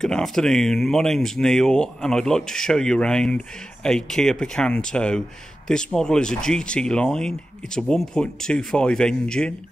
Good afternoon, my name's Neil and I'd like to show you around a Kia Picanto. This model is a GT line, it's a 1.25 engine,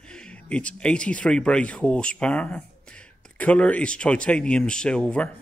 it's 83 brake horsepower, the colour is titanium silver.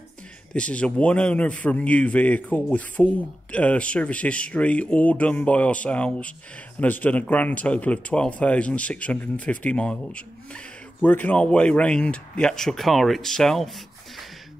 This is a one owner from new vehicle with full uh, service history, all done by ourselves, and has done a grand total of 12,650 miles. Working our way around the actual car itself,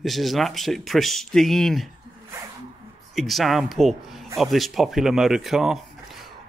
this is an absolute pristine example of this popular motor car.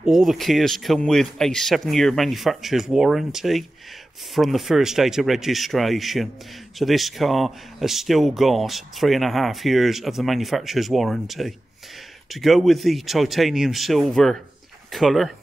All the Kias come with a seven year manufacturer's warranty from the first date of registration. So this car has still got three and a half years of the manufacturer's warranty. To go with the titanium silver colour,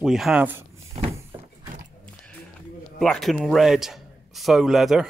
we have black and red faux leather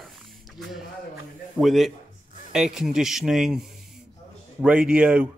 with it air conditioning, radio,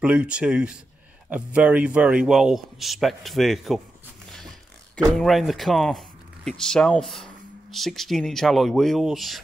Bluetooth, a very, very well spec'd vehicle. Going around the car itself, 16 inch alloy wheels.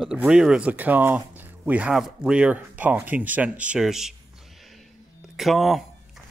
At the rear of the car, we have rear parking sensors. The car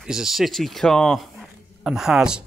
is a city car and has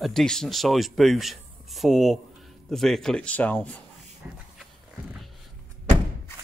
a decent sized boot for the vehicle itself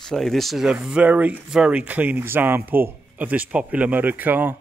say this is a very, very clean example of this popular motor car.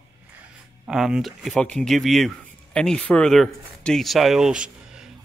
And if I can give you any further details,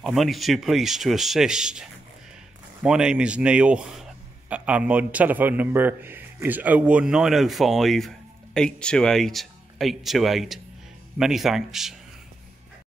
I'm only too pleased to assist. My name is Neil, and my telephone number is 01905 828 828. Many thanks.